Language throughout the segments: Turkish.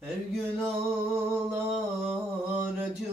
Her gün ağlar acı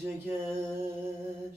çeker.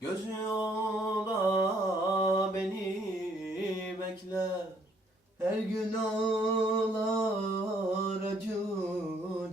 Gözü yolda beni bekler. Her gün ağlar acı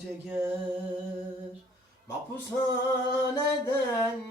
çeker. Mahpushaneden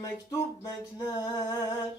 mektup bekler.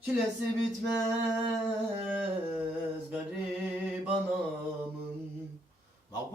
Çilesi bitmez garip anamın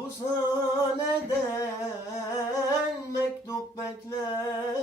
Mahpushaneden mektup bekler.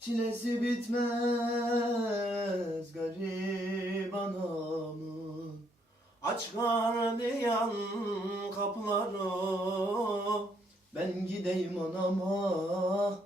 Çilesi bitmez garip anamın. Aç gardiyan kapıları. Ben gideyim anama.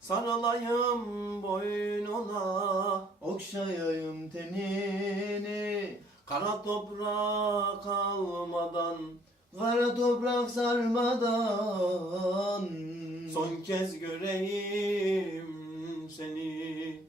Sarılayım boynuna. Okşayayım tenini. Kara toprak almadan Kara toprak sarmadan Son kez göreyim seni.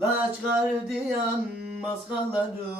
Laç gardiyan maskaları.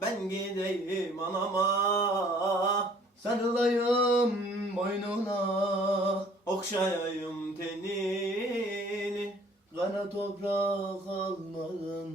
Ben gideyim anama. Sarılayım boynuna. Okşayayım tenini. Kara toprak almadan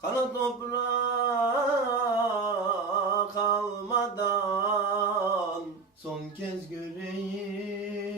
Kara toprak Kez göreyim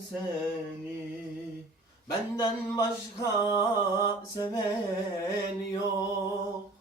seni. Benden başka seven yok.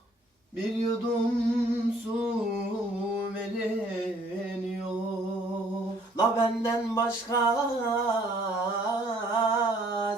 Bir yudum su veren yok. La benden başka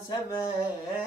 seven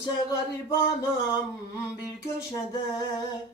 Ölse garip anam bir köşede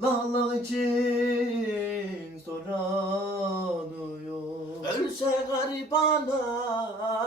Lala için soranı yok Ölse garip anam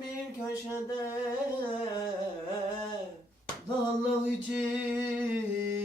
bir köşede Allah için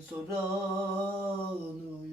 soranı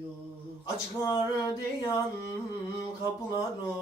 yok Aç gardiyan kapıları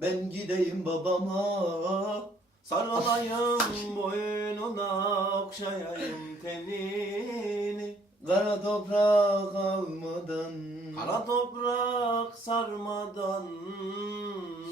Ben gideyim babama Sarılayım boynuna Okşayayım tenini. Kara toprak almadan Kara toprak sarmadan.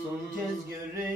Son kez göreyim